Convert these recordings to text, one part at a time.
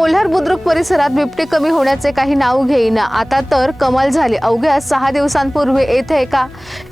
कोल्हार बुद्रुक परिसरात बिबटे कमी होण्याचे काही नाव घेईना. आता तर कमाल झाली. अवघ्या सहा दिवसांपूर्वी येथे एका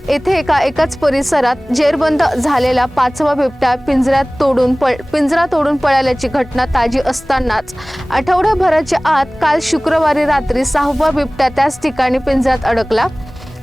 येथे एका एकाच परिसरात जेरबंद झालेला पाचवा बिबट्या पिंजऱ्यात तोडून पळ पिंजरा तोडून पळाल्याची घटना ताजी असतानाच आठवड्याभराच्या आत काल शुक्रवारी रात्री सहावा बिबट्या त्याच ठिकाणी पिंजऱ्यात अडकला.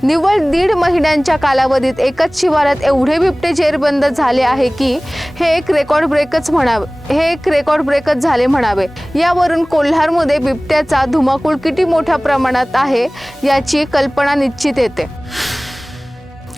निव्वळ दीड महिन्यांच्या कालावधीत एकाच शिवारात एवढे बिबटे जेरबंद झाले आहे की हे एक रेकॉर्ड ब्रेकच म्हणावे. हे एक रेकॉर्ड ब्रेकच झाले म्हणावे. यावरून कोल्हारमध्ये बिबट्याचा धुमाकूळ किती मोठ्या प्रमाणात आहे याची कल्पना निश्चित येते.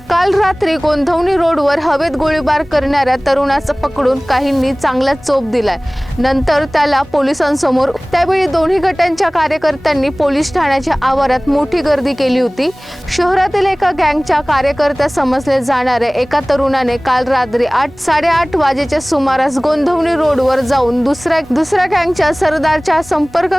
काल रात्री गोंधवणी रोडवर हवेत गोळीबार करणाऱ्या तरुणाचं पकडून काहींनी चांगला चोप दिलाय. नंतर त्याला पोलिसांसमोर त्यावेळी दोन्ही गटांच्या कार्यकर्त्यांनी पोलीस ठाण्याच्या आवारात मोठी गर्दी केली होती. शहरातील एका गँगच्या कार्यकर्त्या समजले जाणाऱ्या एका तरुणाने काल रात्री आठ साडेआठ वाजेच्या सुमारास गोंधवणी रोडवर जाऊन दुसऱ्या दुसऱ्या गँगच्या सरदारच्या संपर्क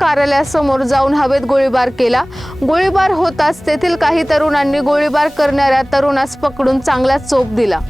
कार्यालयासमोर जाऊन हवेत गोळीबार केला. गोळीबार होताच तेथील काही तरुणांनी गोळीबार करणाऱ्या तरुणास पकडून चांगला चोप दिला.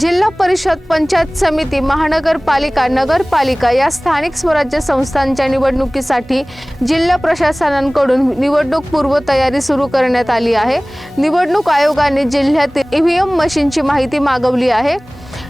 जिल्हा परिषद पंचायत समिती महानगरपालिका नगरपालिका या स्थानिक स्वराज्य संस्थांच्या निवडणुकीसाठी जिल्हा प्रशासनांकडून निवडणूक पूर्वतयारी सुरू करण्यात आली आहे. निवडणूक आयोगाने जिल्ह्यातील ईव्हीएम मशीनची माहिती मागवली आहे.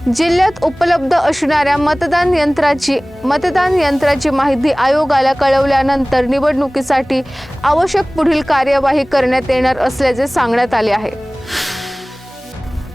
जिल्ह्यात उपलब्ध असणाऱ्या मतदान यंत्राची मतदान यंत्राची माहिती आयोगाला कळवल्यानंतर निवडणुकीसाठी आवश्यक पुढील कार्यवाही करण्यात येणार असल्याचे सांगण्यात आले आहे.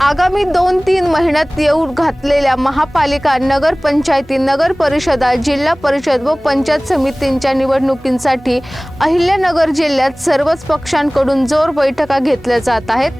आगामी दोन तीन महिन्यात येऊ घातलेल्या महापालिका नगरपंचायती नगर परिषदा जिल्हा परिषद व पंचायत समितींच्या निवडणुकींसाठी अहिल्यानगर जिल्ह्यात सर्वच पक्षांकडून जोर बैठका घेतल्या जात आहेत.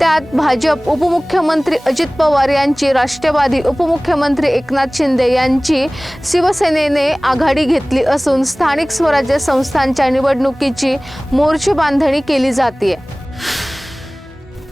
त्यात भाजप उपमुख्यमंत्री अजित पवार यांची राष्ट्रवादी उपमुख्यमंत्री एकनाथ शिंदे यांची शिवसेनेने आघाडी घेतली असून स्थानिक स्वराज्य संस्थांच्या निवडणुकीची मोर्चे बांधणी केली जाते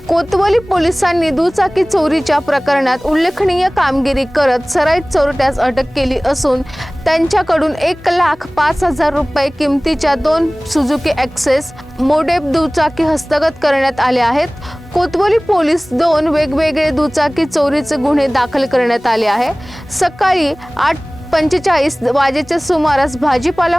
कोतवली पोलिसांनी दुचाकी चोरीच्या प्रकरणात उल्लेखनीय कामगिरी करत सराईत चोरट्यास अटक केली असून त्यांच्याकडून एक लाख पाच हजार रुपये किमतीच्या दोन सुझुकी ॲक्सेस मोडेब दुचाकी हस्तगत करण्यात आले आहेत. कोतवली पोलीस दोन वेगवेगळे दुचाकी चोरीचे गुन्हे दाखल करण्यात आले आहे. सकाळी आठ पंचेचाळीस वाजेच्या सुमारास भाजीपाला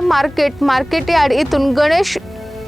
मार्केट मार्केट यार्ड इथून गणेश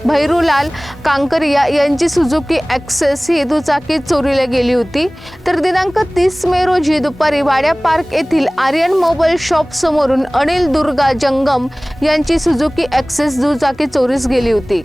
भैरूलाल कांकरिया यांची सुझुकी ॲक्सेस ही दुचाकी चोरीला गेली होती. तर दिनांक तीस मे रोजी दुपारी वाड्या पार्क येथील आर्यन मोबाईल शॉप समोरून अनिल दुर्गा जंगम यांची सुझुकी ॲक्सेस दुचाकी चोरीस गेली होती.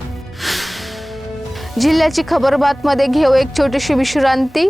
जिल्ह्याची खबरबातमध्ये घेऊ एक छोटीशी विश्रांती.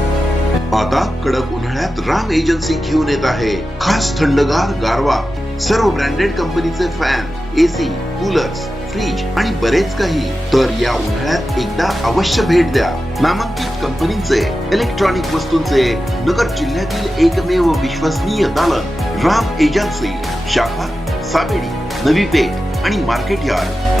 आता कडक उन्हाळ्यात राम एजन्सी घेऊन येत आहे. खास थंडगार गारवा. सर्व ब्रँडेड कंपनीचे फॅन एसी कूलर्स फ्रीज आणि बरेच काही. तर या उन्हाळ्यात एकदा अवश्य भेट द्या. नामांकित कंपनीचे इलेक्ट्रॉनिक वस्तूंचे नगर जिल्ह्यातील एकमेव विश्वसनीय दालन राम एजन्सी शाखा साबेडी नवी पेठ आणि मार्केट यार्ड.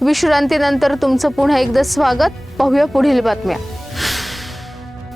विश्रांतीनंतर तुमचं पुन्हा एकदा स्वागत. पाहूया पुढील बातम्या.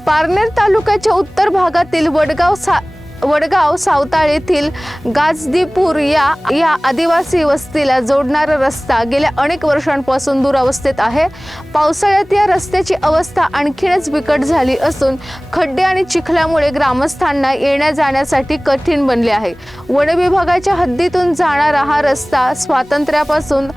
पारनेर तालुक्याच्या उत्तर भागातील वडगाव सा वडगाव सावताळ येथील गाजदीपूर या या आदिवासी वस्तीला जोडणारा रस्ता गेल्या अनेक वर्षांपासून दुरावस्थेत आहे. पावसाळ्यात या रस्त्याची अवस्था आणखीनच बिकट झाली असून खड्डे आणि चिखल्यामुळे ग्रामस्थांना येण्या जाण्यासाठी कठीण बनले आहे. वन विभागाच्या हद्दीतून जाणारा हा रस्ता स्वातंत्र्यापासून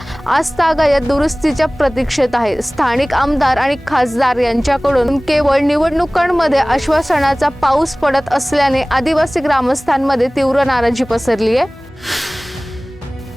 आजतागायत दुरुस्तीच्या प्रतीक्षेत आहे. स्थानिक आमदार आणि खासदार यांच्याकडून केवळ निवडणुकांमध्ये आश्वासनाचा पाऊस पडत असल्याने आदिवासी ग्रामस्थांमध्ये तीव्र नाराजी पसरली आहे.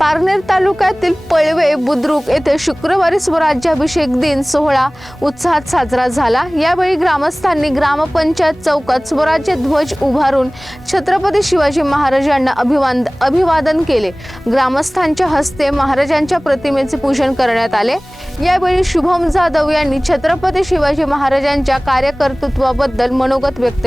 पारनेर तालुक्यातील पळवे बुद्रुक येथे शुक्रवारी स्वराज्याभिषेक दिन सोहळा उत्साहात साजरा झाला. यावेळी ग्रामस्थांनी ग्रामपंचायत चौकात स्वराज्य ध्वज उभारून छत्रपती शिवाजी महाराजांना अभिवाद अभिवादन केले. ग्रामस्थांच्या हस्ते महाराजांच्या प्रतिमेचे पूजन करण्यात आले. यावेळी शुभम जाधव यांनी छत्रपती शिवाजी महाराजांच्या कार्यकर्तृत्वाबद्दल मनोगत व्यक्त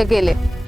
केले.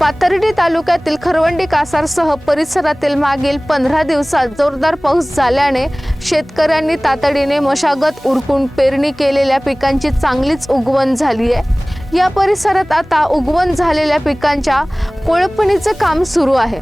पाथर्डी तालुक्यातील खरवंडी कासारसह परिसरातील मागील पंधरा दिवसात जोरदार पाऊस झाल्याने शेतकऱ्यांनी तातडीने मशागत उरकून पेरणी केलेल्या पिकांची चांगलीच उगवण झाली आहे. या परिसरात आता उगवण झालेल्या पिकांच्या कोळपणीचं काम सुरू आहे.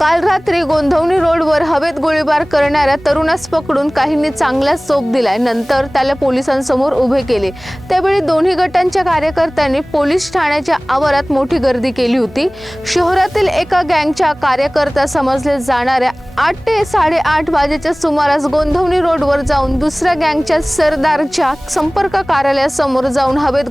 काल रात्री गोंधवणी रोडवर हवेत गोळीबार करणाऱ्या तरुणास पकडून काहींनी चांगलाच चोप दिलाय. नंतर त्याला पोलिसांसमोर उभे केले. त्यावेळी दोन्ही गटांच्या कार्यकर्त्यांनी पोलीस ठाण्याच्या आवारात मोठी गर्दी केली होती. शहरातील एका गँगच्या कार्यकर्त्या समजले जाणाऱ्या आठ ते साडेआठ वाजेच्या सुमारास गोंधवणी रोडवर जाऊन दुसऱ्या गँगच्या सरदारच्या संपर्क कार्यालयासमोर जाऊन हवेत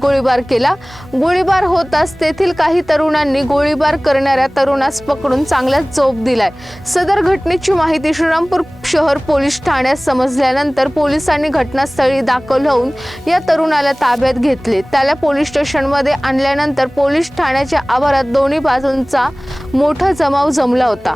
गोळीबार केला. गोळीबार होताच तेथील काही तरुणांनी गोळीबार करणाऱ्या तरुणास पकडून चांगलाच चोप दिलाय. सदर घटनेची माहिती श्रीरामपूर शहर पोलीस ठाण्यात समजल्यानंतर पोलिसांनी घटनास्थळी दाखल होऊन या तरुणाला ताब्यात घेतले. त्याला पोलीस स्टेशनमध्ये आणल्यानंतर पोलीस ठाण्याच्या आवारात दोन्ही बाजूंचा मोठा जमाव जमला होता.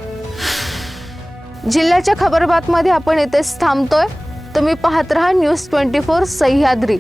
जिल्ह्याच्या खबरबातमध्ये आपण इथेच थांबतोय. तुम्ही पाहत राहा न्यूज ट्वेंटी फोर सह्याद्री.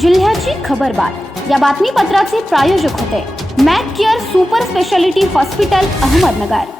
जिल्ह्याची खबरबात या बातमीपत्राचे प्रायोजक होते. Mac care super speciality hospital Ahmednagar.